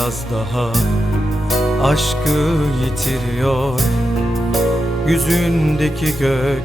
biraz daha aşkı yitiriyor. Yüzündeki gök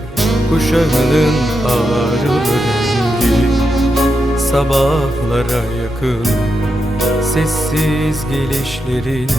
kuşağının ağrılı rengi. Sabahlara yakın sessiz gelişlerin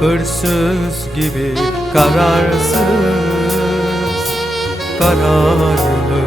Hırsız gibi kararsız. Kararlı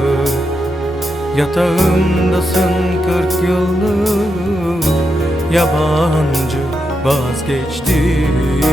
Yatağımdasın kırk yıllık Yabancı vazgeçtim.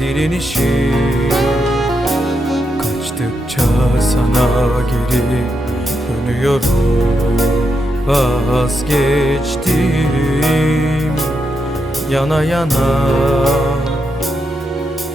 Direnişi Kaçtıkça sana geri dönüyorum. Vazgeçtim. Yana yana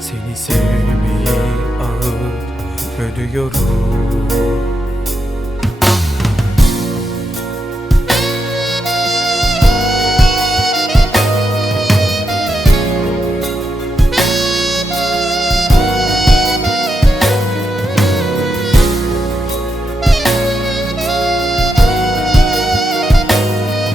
Seni sevmeyi ağır ödüyorum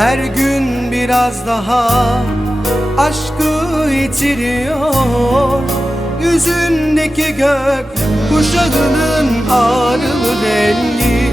Her gün biraz daha aşkı yitiriyor. Yüzündeki gök kuşağının ağrılı rengi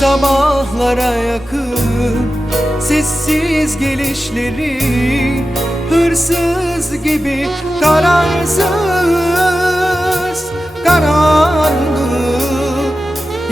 Sabahlara yakın sessiz gelişleri Hırsız gibi kararsız kararlı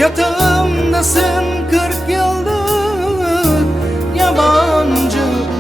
kırk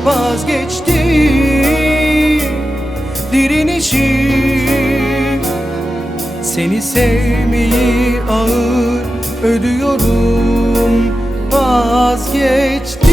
vazgeçti. Direnişi Seni sevmeyi ağır ödüyorum. Vazgeçtim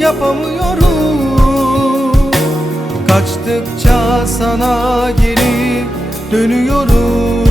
Yapamıyorum. Kaçtıkça sana geri dönüyorum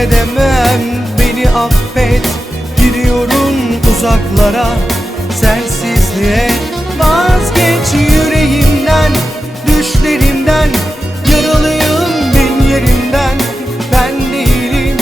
affedemem Beni affet. Gidiyorum uzaklara Sensizliğe. Vazgeç yüreğimden, düşlerimden. Yaralıyım bin yerimden Ben değilim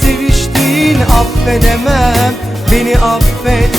seviştiğin affedemem. Beni affet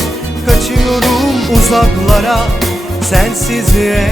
kaçıyorum uzaklara. Sensizliğe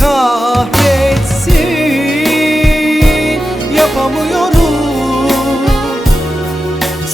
kahretsin. Yapamıyorum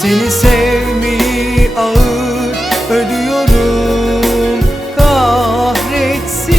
Seni sevmeyi ağır ödüyorum. Kahretsin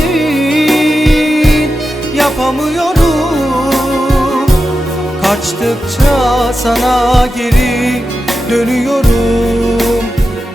Yapamıyorum. Kaçtıkça sana geri dönüyorum.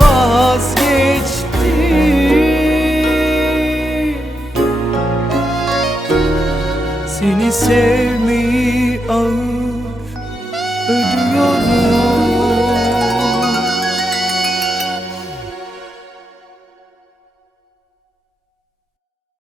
Vazgeçtim. Seni sevmeyi ağır